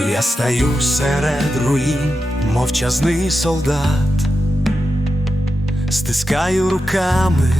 Я стаю серед руїн, мовчазний солдат, стискаю руками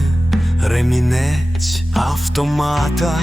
ремінець автомата,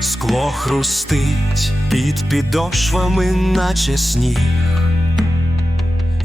скло хрустить під підошвами, наче сніг.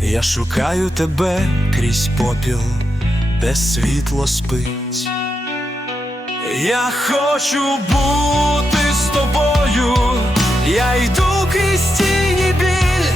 Я шукаю тебе крізь попіл, де світло спить. Я хочу бути з тобою, я йду крізь біль,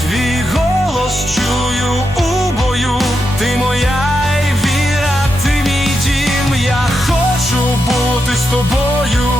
твій голос чую у бою, ти моя й віра, ти мій дім, я хочу бути з тобою.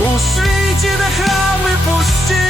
У світі, де храми пусті,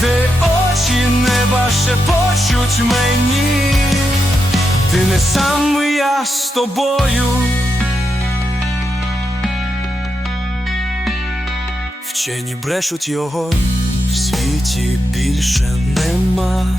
де очі неба шепочуть мені, ти не сам я з тобою. Вчені брешуть його, в світі більше нема,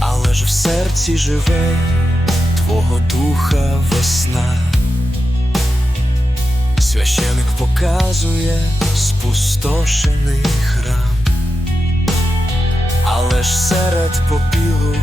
але ж в серці живе твого духа весна. Священик показує спустошений храм, але ж серед попілу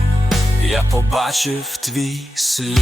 я побачив твій слід.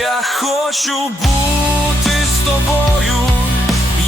Я хочу бути з тобою,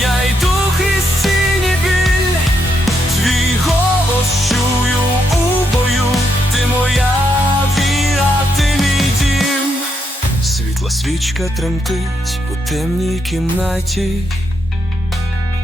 я йду крізь тіні біль, твій голос у бою, ти моя віра, ти мій дім. Світла свічка тремтить у темній кімнаті,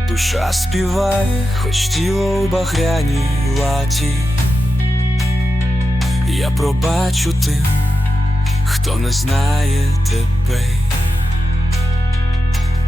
душа співає, хоч тіло у багряній латі. Я пробачу тим хто не знає тебе,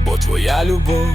бо твоя любов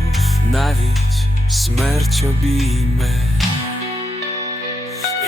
навіть смерть обійме.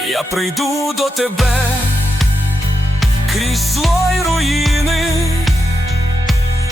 Я прийду до тебе крізь зло й руїни,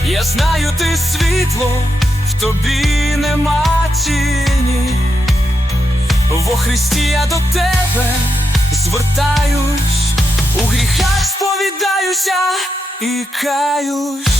я знаю, ти світло, в тобі нема тіні, во Христі я до тебе звертаюсь, у гріхах сповідаюся і каюсь.